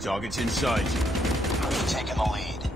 Target's in sight. Taken the lead.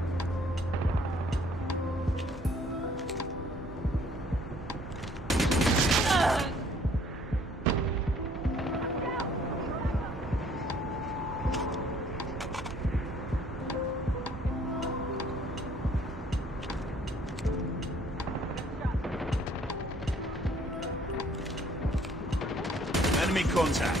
Enemy contact.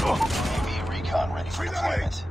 UAV recon ready for deployment.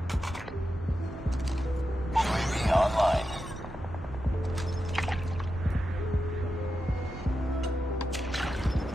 UAV online.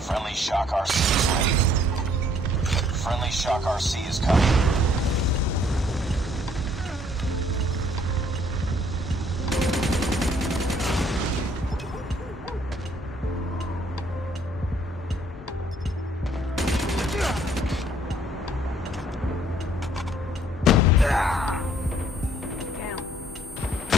Friendly Shock RC is ready. Friendly Shock RC is coming.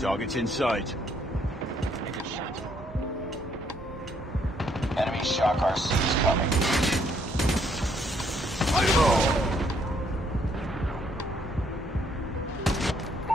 Target's in sight. Enemy Shock RC is coming.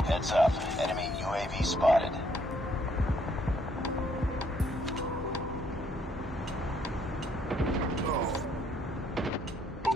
Heads up. Enemy UAV spotted.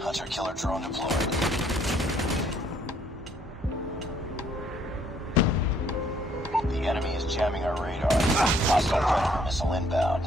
Hunter killer drone deployed. Jamming our radar. Hostile predator missile inbound.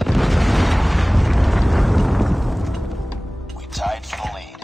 We tied for the lead.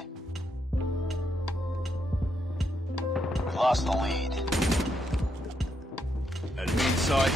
We lost the lead. Enemy in sight.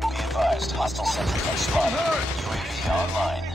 Be advised, hostile sentry spotted. UAV online.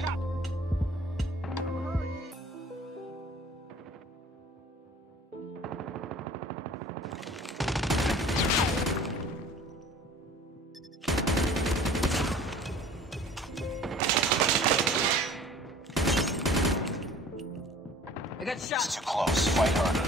I got It's too close. Fight harder.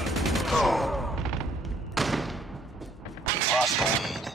Lost the lead.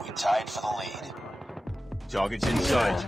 We tied for the lead. Target's in sight.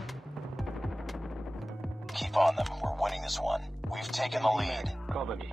Keep on them. We're winning this one. We've taken the lead. Cover me.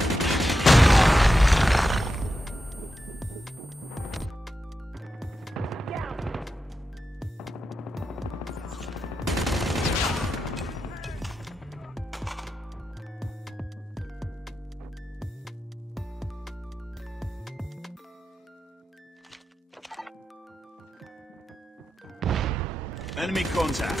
Enemy contact.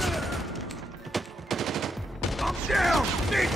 I'm down! Big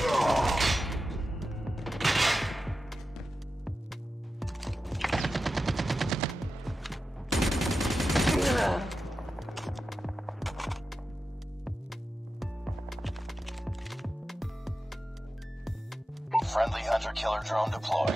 Friendly hunter killer drone deployed.